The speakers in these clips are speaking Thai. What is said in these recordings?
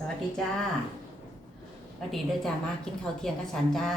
สวัสดีจ้าสวัสดีเด้อจ้ามากินข้าวเที่ยงกับฉันจ้า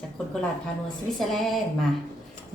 จากคนโคราชพานวสวิตเซอร์แลนด์มา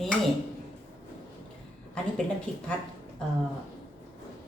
นี่ อันนี้เป็นน้ำพริกพัดเอ่อ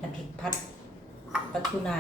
น้ำพริกพัดปลาทูน่า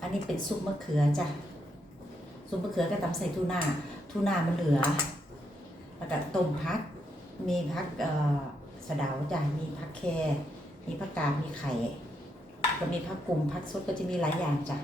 อันนี้เป็นซุปมะเขือจ้ะ ซุปมะเขือก็ตำใส่ทูน่าทูน่ามันเหลือ แล้วก็ต้มพัก มีพักเอ่อสะเดาจ้ะ มีพักแครมีผักกาดมีไข่ ก็มีผักกลุ่มผักสดก็จะมีหลายอย่างจ้ะ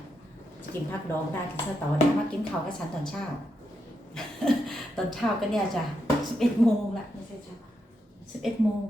จะกินผักดองได้กินสตอได้มากินข้าวกับฉันตอนเช้า ตอนเช้าก็เนี่ยจ้ะสิบเอ็ดโมงละไม่ใช่จ้ะสิบเอ็ดโมง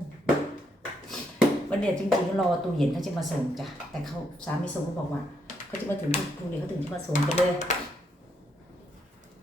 วันเนี้ยจริงๆรอตู้เย็นเขาจะมาส่งจ้ะแต่เขาสามีส่งเขาบอกว่าเขาจะมาถึงพรุ่งนี้เขาถึงจะมาส่งกันเลย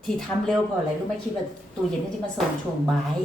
ที่ทำเร็วพราะอะไรรู้ไหมคิดว่าตู้เย็นเขาจะมาส่งช่วงบ่าย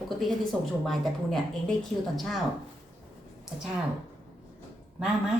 ปกติเขาจะส่งช่วงบ่ายแต่พรุ่งเนี้ยเองได้คิวตอนเช้าตอนเช้า มามา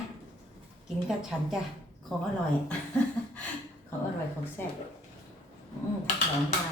กินกับฉันจ้ะ ของอร่อย ของอร่อยของแซ่บอืมพักหอมมา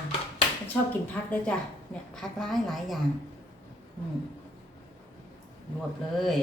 ชอบกินพักด้วยจ้ะ เนี่ยพักหลายหลายอย่าง อืมรวบเลย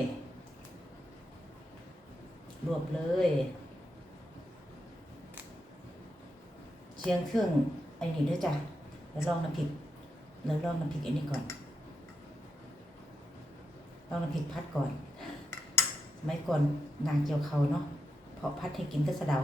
รวบเลยเชียงเครื่องไอ้นี่ด้วยจ้ะแล้วลองน้ำพริกแล้วลองน้ำพริกไอ้นี่ก่อนลองน้ำพริกพัดก่อน สมัยก่อนนางเจียวเขาเนาะเพราะพัดให้กินก็สะเดา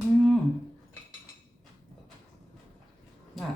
อืมน่ะ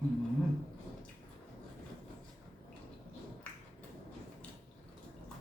อืม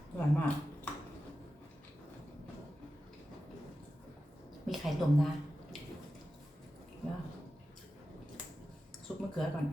อร่อยมาก มีไข่ต้มนะเดี๋ยว ลือก่อน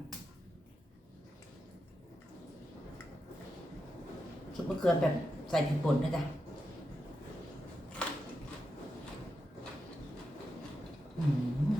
ซุปมะเขือแบบใส่ผิดป่นนะจ๊ะอืม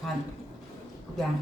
ทานทุกอย่าง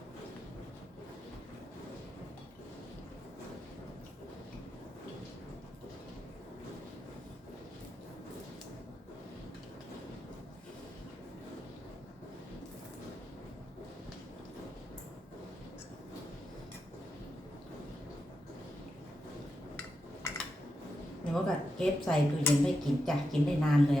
หนูก็เก็บใส่ตู้เย็นไม่กินจ้ะกินได้นานเลย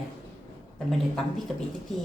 แต่ไม่ได้ตำพริกกะปิทุกที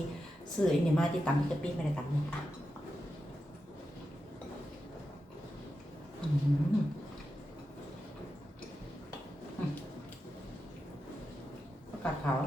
ซื้อไอ้นี่มาที่ตำพริกกะปิไม่ได้ตำเลยอะอืมผักกาดขาว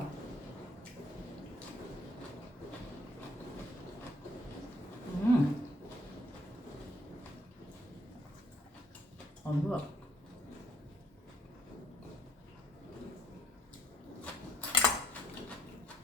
อืมหอมด้วย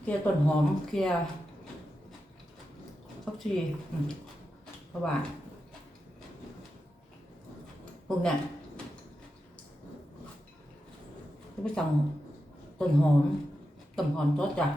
เค ลียต้นหอมเคลียร์พักชีเพราะว่าพวกเนี้ยเขาไปสั่งต้นหอมต้นหอมสดจ้ะ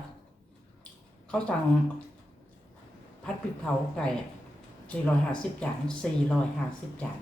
เขาสั่งพัดพริกเผาไก่สี่ร้อยห้าสิบจานสี่ร้อยห้าสิบจาน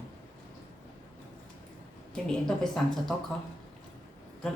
ทีนี้เองต้องไปสั่งสต๊อกเขาก็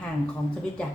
ห่างของสวิตจ้ะ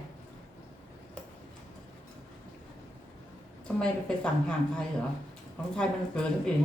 ทำไมไปสั่งห่างไทยเหรอ ของไทยมันเกินเอง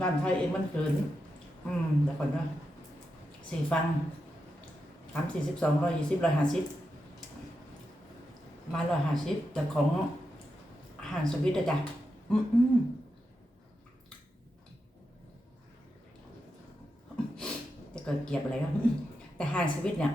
ร้านไทยเองมันเกิน อืมเดี๋ยวก่อนนะสี่ฟังสามสี่สิบสองร้อยยี่สิบร้อยห้าสิบมาร้อยห้าสิบแต่ของห่างสวิตอะจ้ะอืมอืมจะเกิดเกียบอะไรครับแต่ห่างสวิตเนี่ย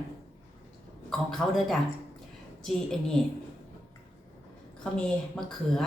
ของเขาเด้อจ้ะ G ไอ้นี่ เขามีมะเขือ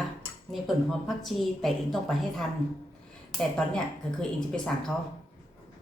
มีต้นหอมผักชี แต่เองต้องไปให้ทัน แต่ตอนเนี้ยก็คือเองจะไปสั่งเขา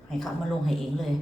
ให้เขามาลงให้เองเลย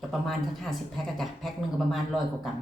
ก็ประมาณสักห้าสิบแพ็คอะจ้ะแพ็คหนึ่งก็ประมาณร้อยกว่ากรัม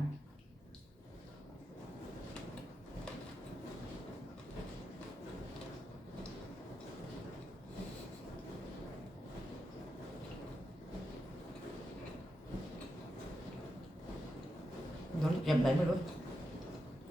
โดนเก็บอะไรไม่รู้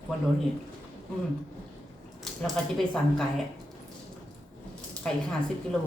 วันโดนอีก อืมแล้วก็จะไปสั่งไก่อะไก่ห้าสิบกิโล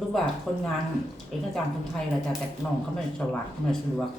รู้ว่าคนงานเอกจ้างคนไทยแหละจะแต่น้องเขาไม่สะดวกไม่สะดวก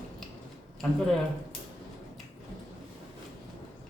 ฉันก็เลย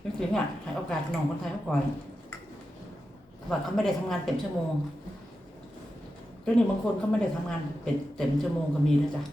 จริงอะให้โอกาสน้องคนไทยเขาก่อนว่าเขาไม่ได้ทำงานเต็มชั่วโมงดี๋ยนี้บางคนเขาไม่ได้ทำงานเป็นเต็มชั่วโมงก็มีนะจ๊ะ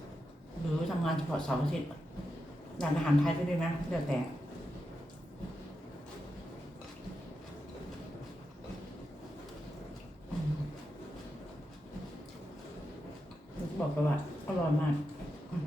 หรือทำงานเฉพาะเสาร์อาทิตย์ ร้านอาหารไทยก็ได้นะแล้วแต่บอกไปว่าอร่อยมากอืม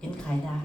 กินไข่ดาว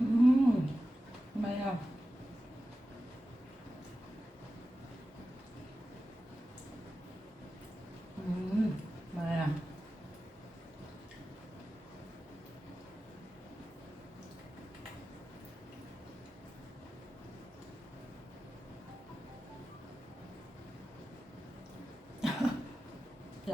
อืมไม่เอาอืมไม่อะ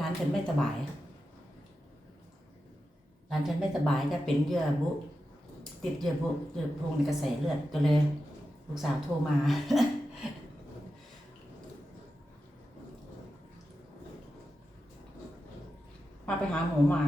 ร้านฉันไม่สบายร้านฉันไม่สบายจะเป็นเยื่อบุติดเยื่อบุเยื่อพงในกระแสเลือดก็เลย ลูกสาวโทรมาพาไปหาหมอมา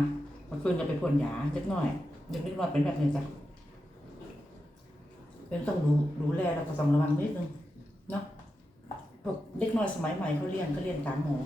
เมื่อคืนจะไปพ่นยาเล็กน้อยเด็กนิดน้อยเป็นแบบนี้จ้ะเป็นต้องดูดูแลแล้วก็ต้องระวังนิดนึงเนาะพวกเด็กน้อยสมัยใหม่เขาเรียนก็เรียนตามหมอ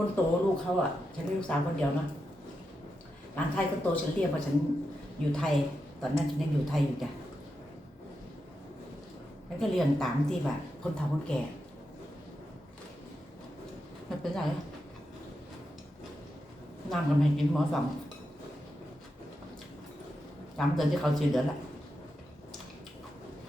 คนโตลูกเขาอะ ฉันมีลูกสาวคนเดียวเนาะหลานไทยคนโตฉันเรียกว่าฉันอยู่ไทย ตอนนั้นฉันยังอยู่ไทยอยู่จ้ะแล้วก็เรียนตามที่แบบคนเฒ่าคนแก่ไม่เป็นไรน้ำกันให้กินหมอสั่งจำเดือนที่เขาฉีดเดือนแหละ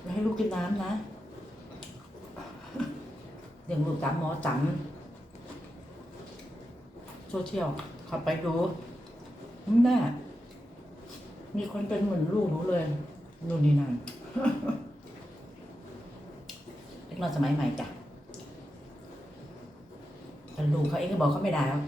ไม่ให้ลูกกินน้ำนะเดี๋ยวลูกจำหมอจำ โซเชียลขับไปดูแม่มีคนเป็นเหมือนลูกหนูเลยนู่นนี่นั่นเล็กน้อยสมัยใหม่จ้ะแต่ลูกเขาเองก็บอกเขาไม่ได้แล้ว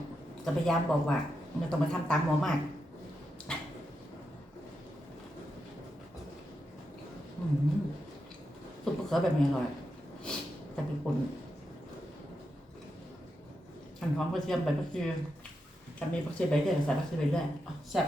ก็พยายามบอกว่าไม่ต้องมาทำตามหมอมากอืมซุปมะเขือแบบนี้อร่อยแต่เป็นคน อันหอมกระเทียมใบผักชีจะมีผักชีใบเดียวใส่ผักชีใบเรื่อยอะแซ่บ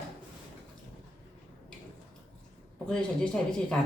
ปกติฉันจะใช้วิธีการ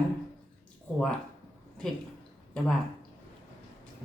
ขัวพริกแต่ว่า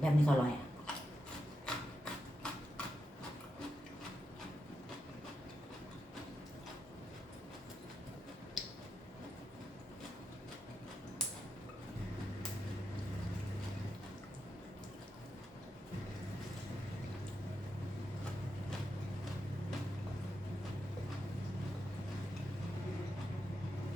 แบบนี้ก็อร่อยอะ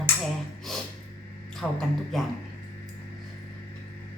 รักแครเข้ากันทุกอย่าง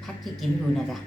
พักที่กินอยู่นะจ๊ะ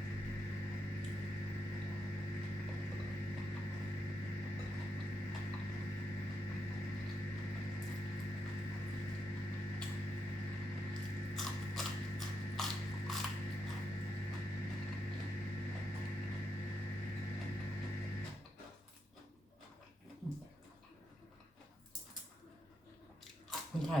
ไม่ใช่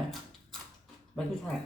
ใบกุ้ยช่าย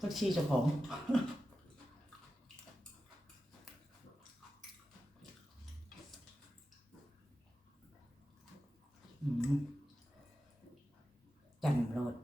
ก็ชีเจ้าของ อืมจันโรด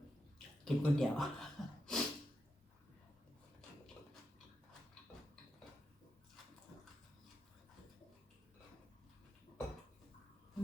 กินคนเดียว อืม ร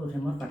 ูดให้ให้หมดก่อน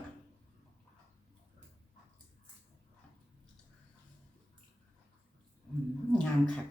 งามค่ะ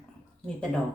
มีแต่ดอก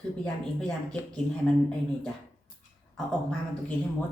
คือพยายามเองพยายามเก็บกินให้มันไอ้นี่จ้ะ เอาออกมามันต้องกินให้หมด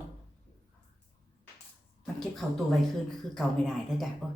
มันเก็บเข่าตัวไวขึ้นคือเก่าไม่ได้นะจ๊ะโอ๊ย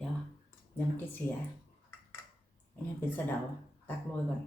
เดี๋ยวเดี๋ยวมันจะเสียอันนี้เป็นสะเดาตักโรยก่อน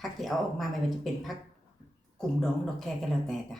พักที่เอาออกมามันจะเป็นพักกลุ่มดองดอกแครกันแล้วแต่จ้ะ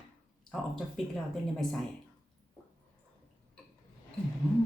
เอาออกจากปิดแล้วเต้นยังไม่ใส่อื้อหือ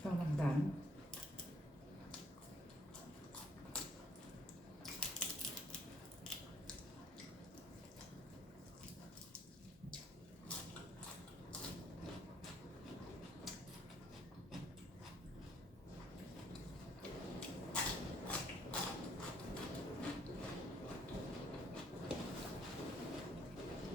ช่องต่างๆ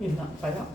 อิ่มละไปแล้ว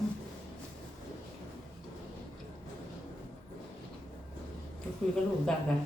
ก็คุยกับลูกดังกัน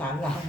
สามหลาน